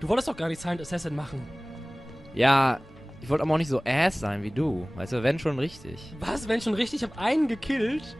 Du wolltest doch gar nicht Silent Assassin machen. Ja, ich wollte aber auch nicht so ass sein wie du. Weißt du, wenn schon richtig. Was, wenn schon richtig? Ich habe einen gekillt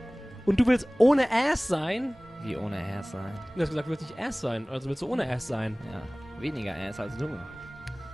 und du willst ohne Ass sein? Wie ohne ass sein. Du hast gesagt, du willst nicht Ass sein, also willst du ohne Ass sein. Ja, weniger ass als du.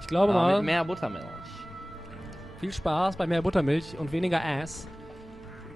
Ich glaube Aber mal, mit mehr Buttermilch. viel Spaß bei mehr Buttermilch und weniger Ass.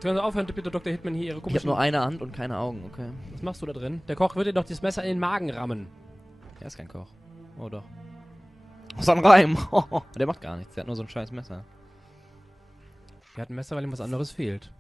Können Sie aufhören, bitte Dr. Hitman hier Ihre Ich habe komischen... nur eine Hand und keine Augen, okay? Was machst du da drin? Der Koch wird dir doch dieses Messer in den Magen rammen. Er ist kein Koch. Oh doch. Was ein Reim. der macht gar nichts. Der hat nur so ein scheiß Messer. Er hat ein Messer, weil ihm was anderes fehlt.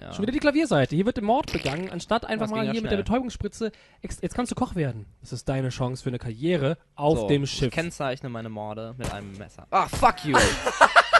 Ja. Schon wieder die Klavierseite. Hier wird der Mord begangen, anstatt einfach Das mal hier mit der schnell. Betäubungsspritze. Jetzt kannst du Koch werden. Das ist deine Chance für eine Karriere auf so, dem Ich Schiff. kennzeichne meine Morde mit einem Messer. Ach, fuck you.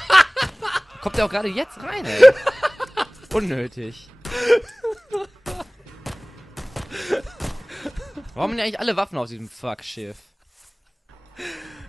Kommt der auch gerade jetzt rein, ey. Unnötig. Warum sind eigentlich alle Waffen auf diesem Fuck-Schiff?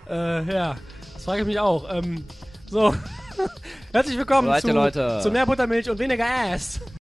Äh, ja. Das frage ich mich auch. Ähm, so. Herzlich willkommen Leute, zu, Leute. zu mehr Buttermilch und weniger Ass.